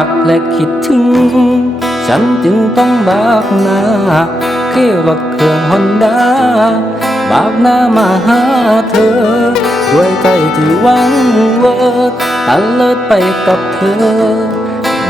ักและคิดถึง ฉันจึงต้องบากหน้าขี่รถเครื่องฮอนด้าบากหน้ามาหาเธอ ด้วยใจที่หวังเวิร์ดตะเลิดไปกับเธอ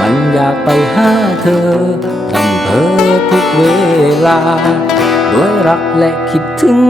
มันอยากไปหาเธอลำเพอทุกเวลา ด้วยรักและคิดถึง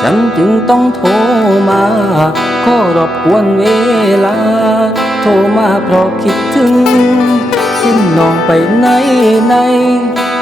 ฉันจึงต้องโทรมา ขอรบกวนเวลา ทรมาเพราะคิดถึงเห็นน้องไปไหนไหน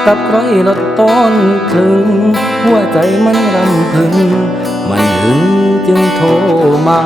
กับไรลดต้นถึง หัวใจมันรำพึง มันหึงจึงโทรมา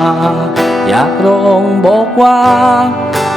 อยากร้องบอกว่า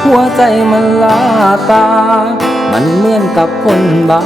หัวใจมันลาตา มันเหมือนกับคนบ้า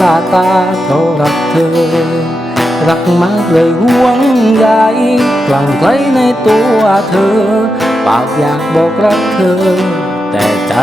ลาตาเพราะรักเธอ รักมากเลยห่วงใยกลั่งไกลในตัวเธอากอยากบอกรักเธอ แต่ใจ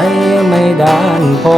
ไม่ด้านพอ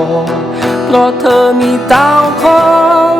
เพราะเธอมีเจ้าของ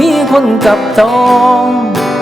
มีคนจับจอง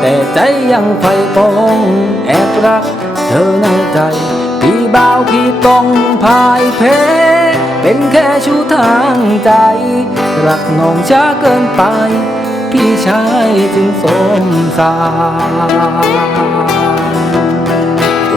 แต่ใจยังไฟปองแอบรัก เธอในใจ พี่บ่าวพี่ต้องพ่ายแพ้เป็นแค่ชูทางใจ รักน้องช้าเกินไป พี่ชายจึงสมสาร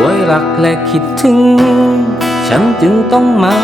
วยรักและคิดถึง ฉันจึงต้องมา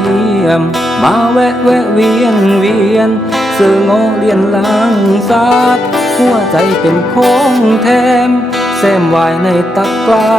เยี่ยม มาแวะแวะเวียนเวียนซื้อโงอเลียนล้างซาดหัวใจเป็นของแถมแซมไว้ในตะกร้า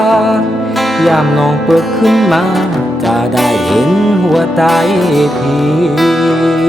ยามน้องเปิดขึ้นมา จะได้เห็นหัวใจพี่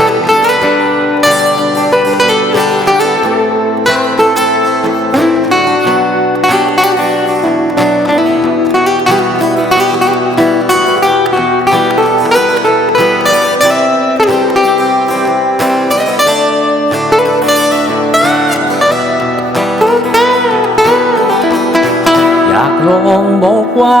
ากลองบอกว่า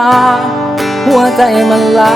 หัวใจมันลา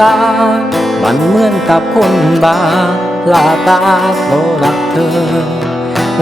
ตา มันเหมือนกับคนบาลาตาเพราะรักเธอ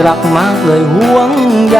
รักมากเลยห่วงใย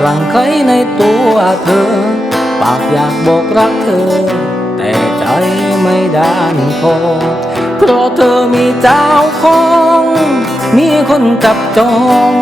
กลังไคในตัวเธอ ปากอยากบอกรักเธอ แต่ใจไม่ด้านพอ เพราะเธอมีเจ้าของ มีคนจับจอง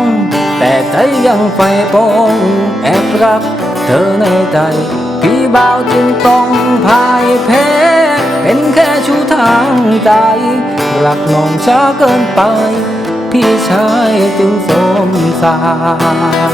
แต่ใจยังไฟปองแอบรัก เธอในใจ พี่บ่าวจึงต้องพ่ายแพ้ เป็นแค่ชูทางใจรักน้องช้าเกินไป พี่ชายจึงสมสาร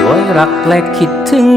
ด้วยรักและคิดถึง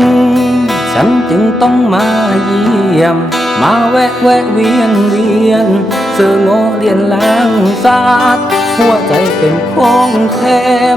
ฉันจึงต้องมาเยี่ยม มาแวะแวะเวียนเวียนเสือโงเลียนล้างซาดหัวใจเป็นของแถ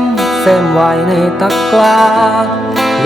ม ซมไว้ในตะกร้า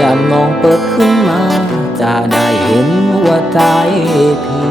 ยามน้องเปิดขึ้นมา จะได้เห็นหัวใจพี่